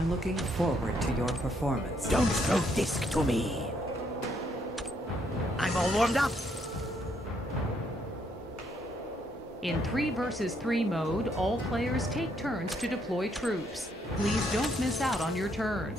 Commander. I am looking forward to your performance. Don't throw disc to me. I'm all warmed up. In 3 versus 3 mode, all players take turns to deploy troops. Please don't miss out on your turn.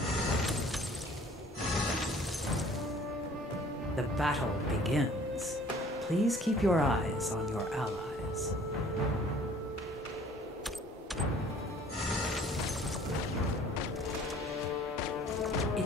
The battle begins. Please keep your eyes on your allies.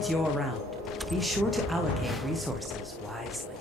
It's your round. Be sure to allocate resources wisely.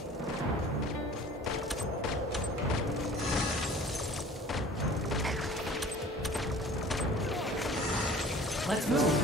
Let's move.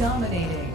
Dominating.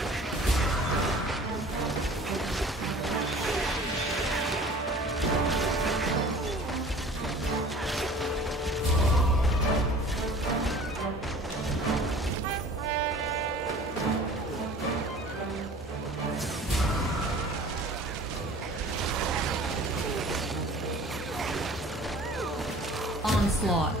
Onslaught.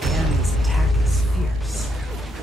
The enemy's attack is fierce.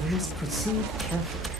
We must proceed carefully.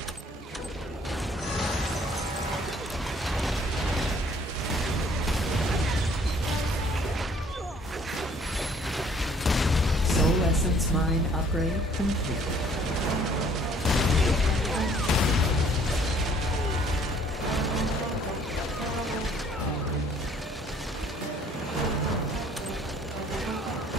Soul Essence Mine upgrade complete.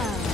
Slow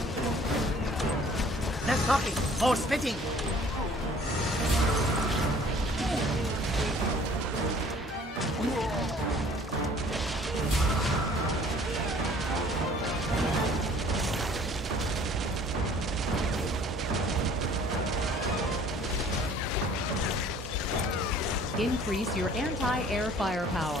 increase your anti-air firepower.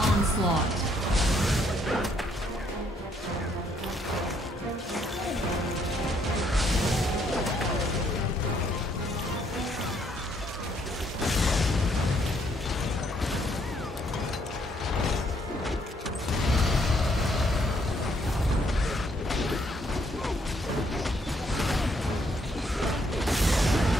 Onslaught.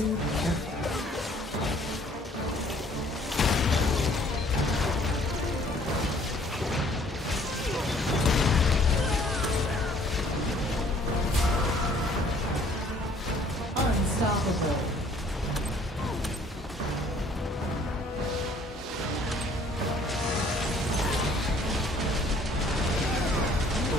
Soul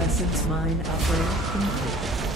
Essence Mine upgrade complete.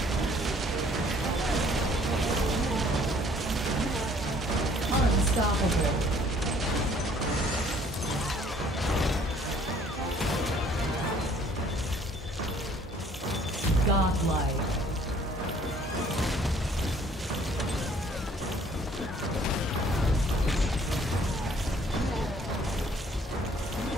Godlike.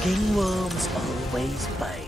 Talking worms always bite.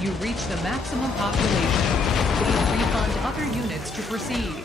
You reach the maximum population. Please refund other units to proceed.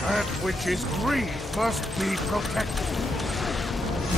That which is green must be protected.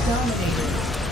Dominated.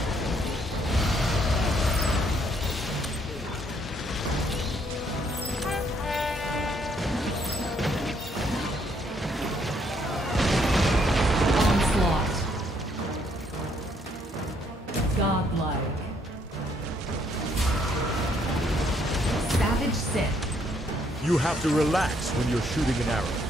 Have to relax when you're shooting an arrow.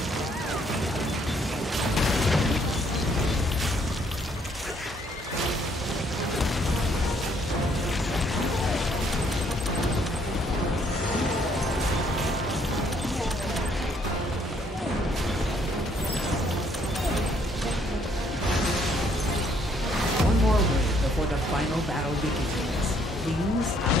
before the final battle begins. Please out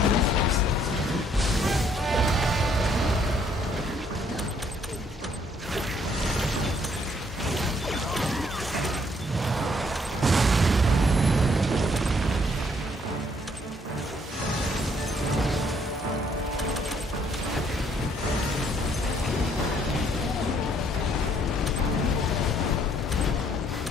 the door.